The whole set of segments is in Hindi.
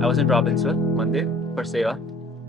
I was in Robbinsville Monday for Seva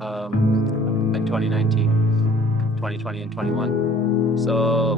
um, in 2019, 2020, and 21. So,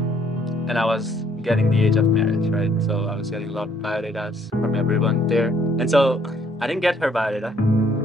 and I was getting the age of marriage, right? So I was getting a lot of biodatas from everyone there. And so I didn't get her biodata,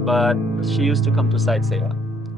but she used to come to site Seva,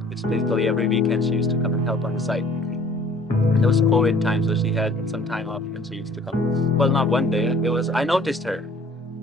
which basically every weekend she used to come and help on the site. And it was COVID time, so she had some time off and she used to come. Well, not one day. It was I noticed her.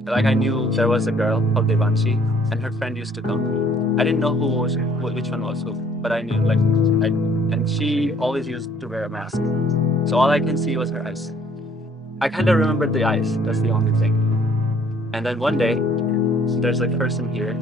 Like I knew there was a girl called Devanshi, and her friend used to come. I didn't know who was which one was who, but I knew like I, and she always used to wear a mask. So all I can see was her eyes. I kind of remembered the eyes. That's the only thing. And then one day, there's a person here,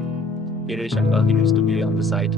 Girish Uncle, he used to be on the site.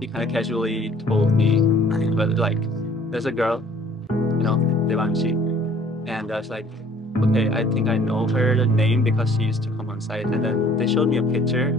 He kind of casually told me, but like, there's a girl, you know, Devanshi. And I was like, okay, I think I know her name because she used to come on site. And then they showed me a picture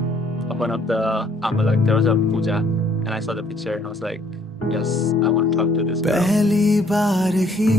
of one of the Amalak. There was a puja, and I saw the picture and I was like, yes, I want to talk to this girl. पहली बार ही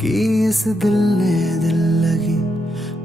कि इस दिल ने दिल लगी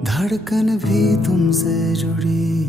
धड़कन भी तुमसे जुड़ी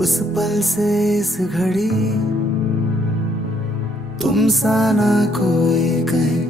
उस पल से इस घड़ी तुम सा ना कोई कहे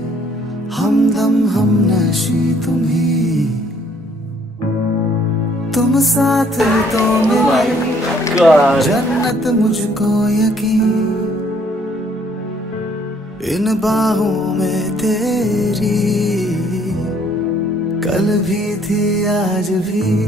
हमदम हम नशी तुम ही तुम साथ तो मिले. जन्नत मुझको यकीन। इन बाहों में तेरी। कल भी थी आज भी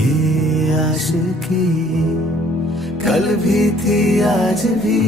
ये आशिकी। कल भी थी आज भी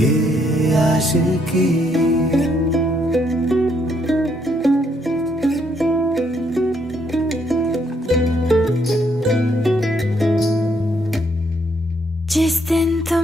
ये आशिकी।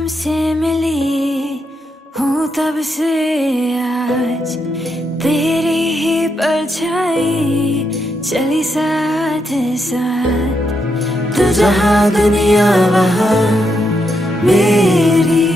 तुमसे मिली हूँ तब से आज। तेरी ही परछाई चली साथ साथ। तू जहाँ दुनिया वहाँ मेरी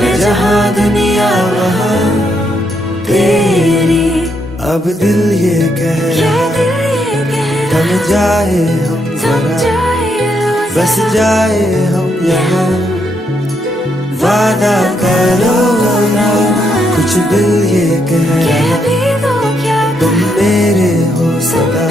मैं जहाँ दुनिया वहाँ तेरी। अब दिल ये कह रहा कह? जाए हम जरा। बस जाए हम यहाँ। वादा करो ना कुछ दिल ये कह रहा तुम मेरे हो सदा।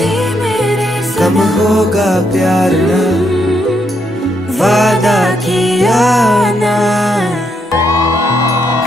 कम होगा प्यार ना। वादा किया ना।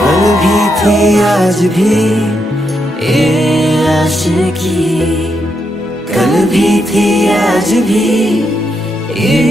कल भी थी आज भी ये आशिकी। कल भी थी आज भी ये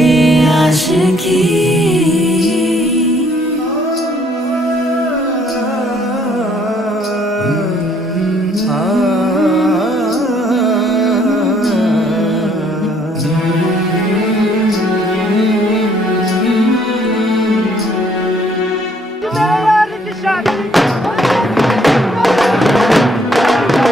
noite aqui.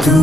Tu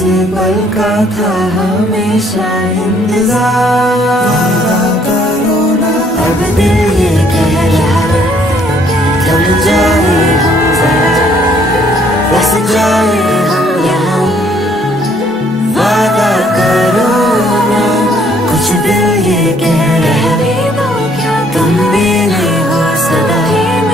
इस पल का था हमेशा इंतज़ार। करो ना अब दिल ये कह रहा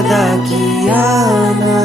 वादा किया ना।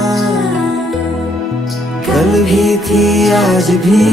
कल भी थी, आज भी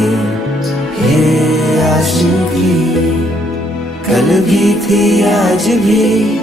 हे आशिकी। कल भी थी, आज भी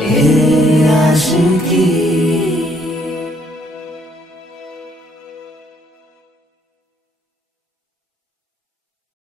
हे आशिकी।